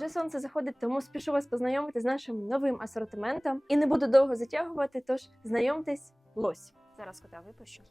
Вже сонце заходить, тому спішу вас познайомити з нашим новим асортиментом. І не буду довго затягувати, тож знайомтесь, лось. Зараз кота випущу.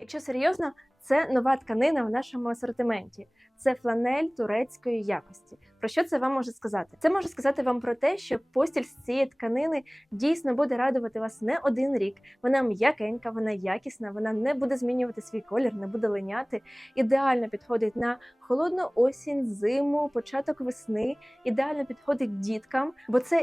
Якщо серйозно, це нова тканина в нашому асортименті. Це фланель турецької якості. Про що це вам може сказати? Це може сказати вам про те, що постіль з цієї тканини дійсно буде радувати вас не один рік. Вона м'якенька, вона якісна, вона не буде змінювати свій колір, не буде линяти. Ідеально підходить на холодну осінь, зиму, початок весни. Ідеально підходить діткам, бо це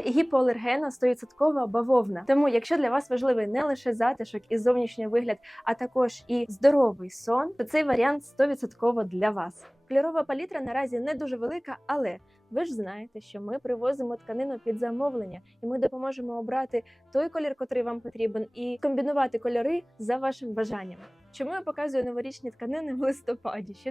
гіпоалергена 100% бавовна. Тому, якщо для вас важливий не лише затишок і зовнішній вигляд, а також і здоровий сон, то цей варіант 100% для вас. Кольорова палітра наразі не дуже велика, але ви ж знаєте, що ми привозимо тканину під замовлення, і ми допоможемо обрати той колір, котрий вам потрібен, і комбінувати кольори за вашим бажанням. Чому я показую новорічні тканини в листопаді? Ще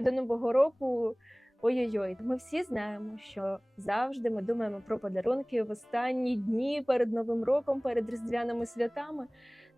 до нового року. Ой-ой-ой, ми всі знаємо, що завжди ми думаємо про подарунки в останні дні перед новим роком, перед різдвяними святами.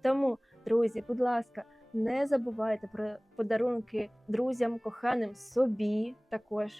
Тому, друзі, будь ласка, не забувайте про подарунки друзям, коханим, собі також.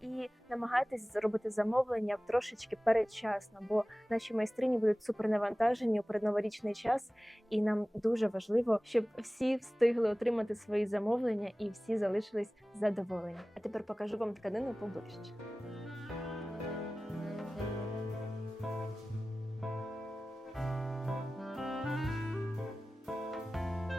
І намагайтесь зробити замовлення трошечки передчасно, бо наші майстрині будуть супернавантажені у передноворічний час, і нам дуже важливо, щоб всі встигли отримати свої замовлення і всі залишились задоволені. А тепер покажу вам тканину поближче.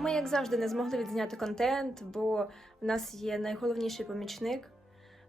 Ми, як завжди, не змогли відзняти контент, бо в нас є найголовніший помічник,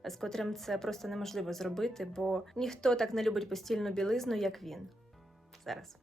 з котрим це просто неможливо зробити, бо ніхто так не любить постільну білизну, як він. Зараз.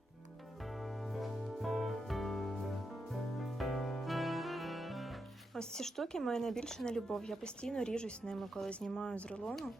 Ось ці штуки моя найбільша нелюбов. Я постійно ріжусь ними, коли знімаю з рулону.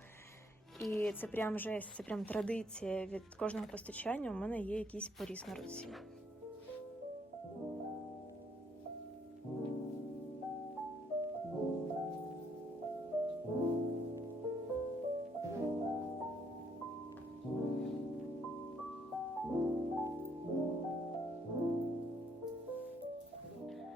І це прям жесть, це прям традиція. Від кожного постачання у мене є якийсь поріз на руці.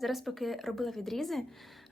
Зараз, поки робила відрізи,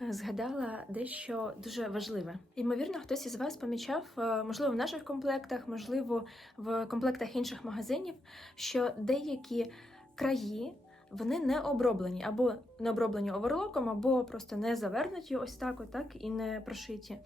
е, згадала дещо дуже важливе. Ймовірно, хтось із вас помічав, е, можливо, в наших комплектах, можливо, в комплектах інших магазинів, що деякі краї. Вони не оброблені або не оброблені оверлоком, або просто не завернуті ось так, отак і не прошиті.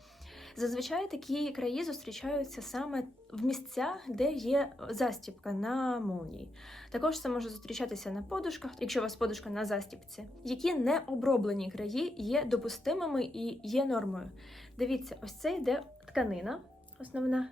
Зазвичай такі краї зустрічаються саме в місцях, де є застібка на молнії. Також це може зустрічатися на подушках, якщо у вас подушка на застібці, які не оброблені краї є допустимими і є нормою. Дивіться, ось це йде тканина основна,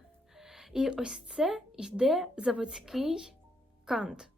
і ось це йде заводський кант.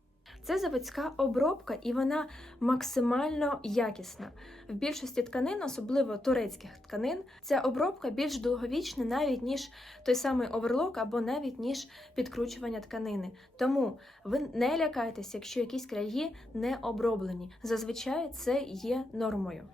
Це заводська обробка, і вона максимально якісна. В більшості тканин, особливо турецьких тканин, ця обробка більш довговічна навіть ніж той самий оверлок або навіть ніж підкручування тканини. Тому ви не лякайтеся, якщо якісь краї не оброблені. Зазвичай це є нормою.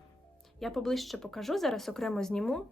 Я поближче покажу зараз, окремо зніму.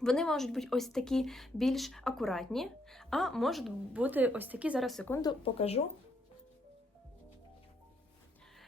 Вони можуть бути ось такі більш акуратні, а можуть бути ось такі зараз секунду покажу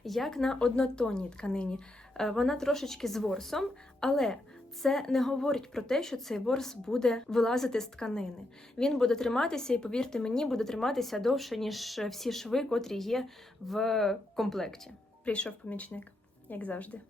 як на однотонній тканині. Е, Вона трошечки з ворсом, але це не говорить про те, що цей ворс буде вилазити з тканини. Він буде триматися, і повірте мені, буде триматися довше, ніж всі шви, котрі є в комплекті. Прийшов помічник, як завжди.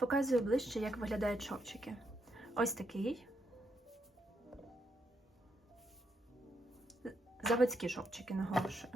Показую ближче, як виглядають шовчики. Ось такий. Заводські шовчики наголошую.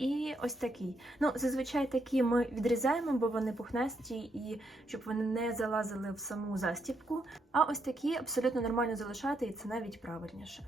І ось такий. Ну, зазвичай такі ми відрізаємо, бо вони пухнасті, і щоб вони не залазили в саму застібку. А ось такі абсолютно нормально залишати, і це навіть правильніше.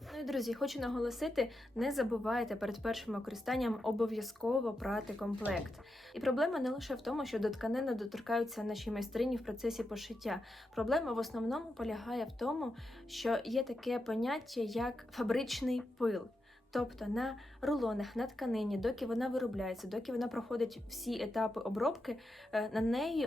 Ну і друзі, хочу наголосити: не забувайте перед першим використанням обов'язково прати комплект. І проблема не лише в тому, що до тканини доторкаються наші майстрині в процесі пошиття. Проблема в основному полягає в тому, що є таке поняття як фабричний пил. Тобто на рулонах, на тканині, доки вона виробляється, доки вона проходить всі етапи обробки, е, на неї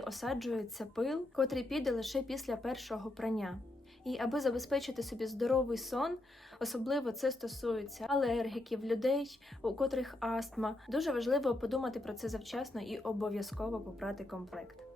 осаджується пил, котрий піде лише після першого прання. І аби забезпечити собі здоровий сон, особливо це стосується алергіків, людей, у котрих астма, дуже важливо подумати про це завчасно і обов'язково попрати комплект.